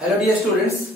Hello dear students,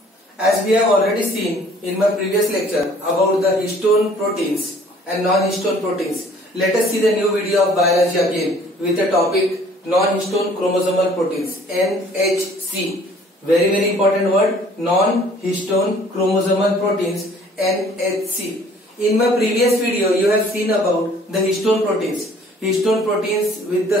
as we have already seen in my previous lecture about the histone proteins and non-histone proteins, let us see the new video of biology again with the topic non-histone chromosomal proteins NHC. Very very important word non-histone chromosomal proteins NHC. In my previous video you have seen about the histone proteins. Histone proteins with the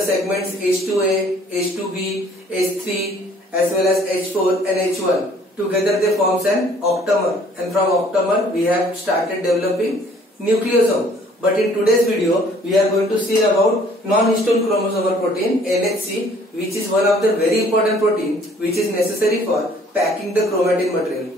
segments H2A, H2B, H3 as well as H4 and H1. Together they forms an octamer and from octamer we have started developing nucleosome. But in today's video we are going to see about non-histone chromosomal protein NHC which is one of the very important protein which is necessary for packing the chromatin material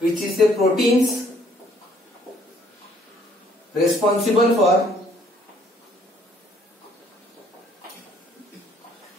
which is the proteins responsible for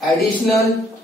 additional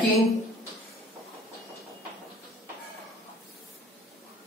packing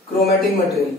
chromatic material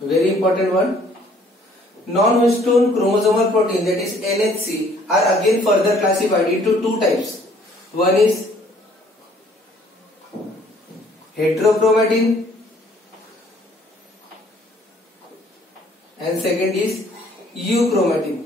very important one non histone chromosomal protein that is N H C R again further classified into two types one is heterochromatin and second is euchromatin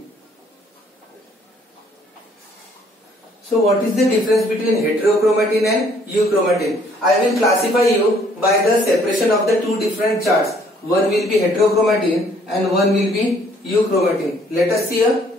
So what is the difference between heterochromatin and euchromatin? I will classify you by the separation of the two different charts. One will be heterochromatin and one will be euchromatin. Let us see here.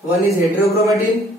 One is heterochromatin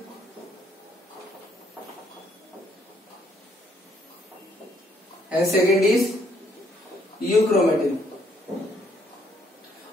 and second is euchromatin.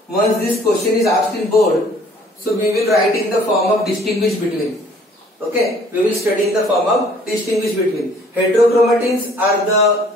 Once this question is asked in board, so we will write in the form of distinguish between. Okay, we will study in the form of distinguish between. Heterochromatins are the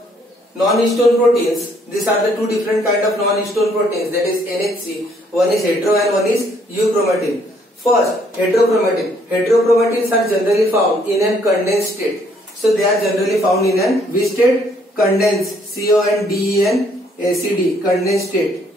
non-histone proteins. These are the two different kind of non-histone proteins that is NHC. One is hetero and one is euchromatin. First, heterochromatin. Heterochromatins are generally found in an condensed state. So they are generally found in an V state condensed C-O-N-D-E-N-A-C-D condensed state.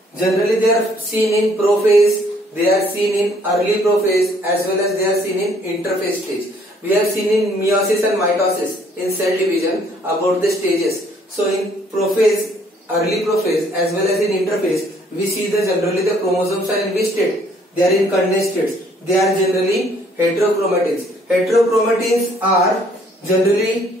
Generally they are seen in prophase they are seen in early prophase as well as they are seen in interphase stage. We have seen in meiosis and mitosis in cell division about the stages. So in prophase, early prophase as well as in interphase, we see that generally the chromosomes are in which state? They are in condensed states. They are generally heterochromatins. Heterochromatins are generally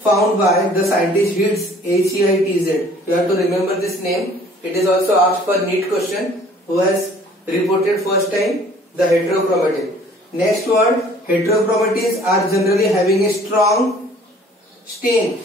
found by the scientist Heitz, H-E-I-T-Z. You have to remember this name. It is also asked for NEET question who has reported first time the heterochromatin. Next one, heterochromatins are generally having a strong stain.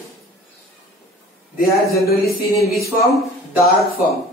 They are generally seen in which form? Dark form.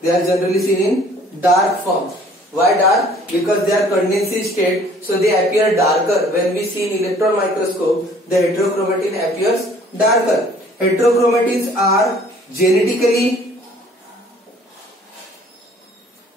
They are generally seen in dark form. Why dark? Because they are condensed state, so they appear darker. When we see in electron microscope, the heterochromatin appears darker. Heterochromatins are genetically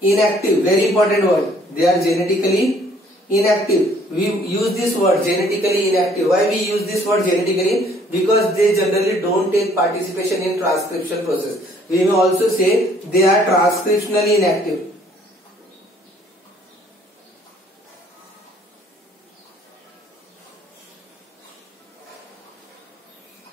inactive very important word. They are genetically inactive. We use this word genetically inactive. Why we use this word genetically? Because they generally don't take participation in transcription process. We may also say they are transcriptionally inactive.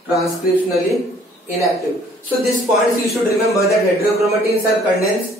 Transcriptionally inactive. So these points you should remember that heterochromatins are condensed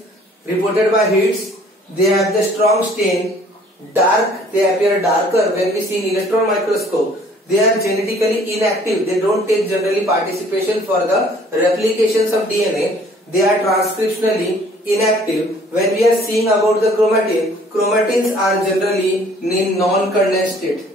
reported by Heitz. They have the strong stain, dark, they appear darker when we see in electron microscope. They are genetically inactive. They don't take generally participation for the replications of DNA. They are transcriptionally inactive. When we are seeing about the chromatin, chromatins are generally in non-condensed state.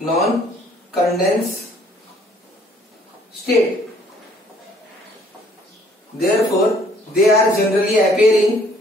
Non-condensed state. Therefore, they are generally appearing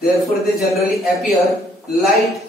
Therefore, they generally appear light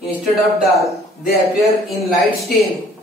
instead of dark. They appear in light stain.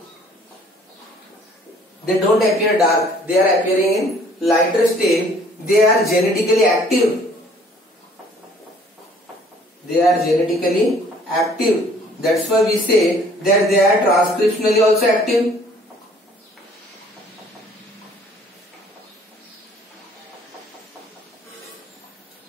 They don't appear dark. They are appearing in lighter stain. They are genetically active. They are genetically active. That's why we say that they are transcriptionally also active.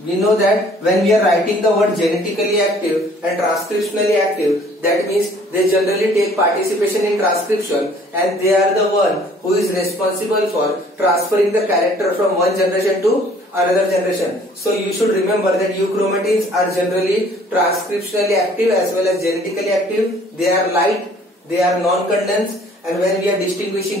We know that when we are writing the word genetically active and transcriptionally active, that means they generally take participation in transcription and they are the one who is responsible for transferring the character from one generation to another generation. So you should remember that euchromatins are generally transcriptionally active as well as genetically active. They are light, they are non-condensed and when we are distinguishing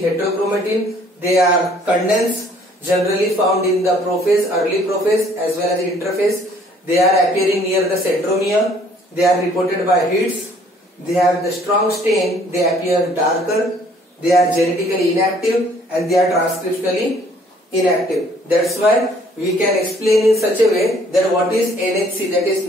heterochromatin, they are condensed generally found in the prophase, early prophase as well as interphase. They are appearing near the centromere. They are reported by Heitz. They have the strong stain. They appear darker. They are genetically inactive and they are transcriptionally inactive. That's why we can explain in such a way that what is NHC that is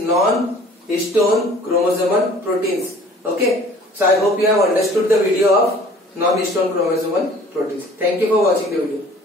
non-histone chromosomal proteins. Okay. So I hope you have understood the video of non-histone chromosomal proteins. Thank you for watching the video.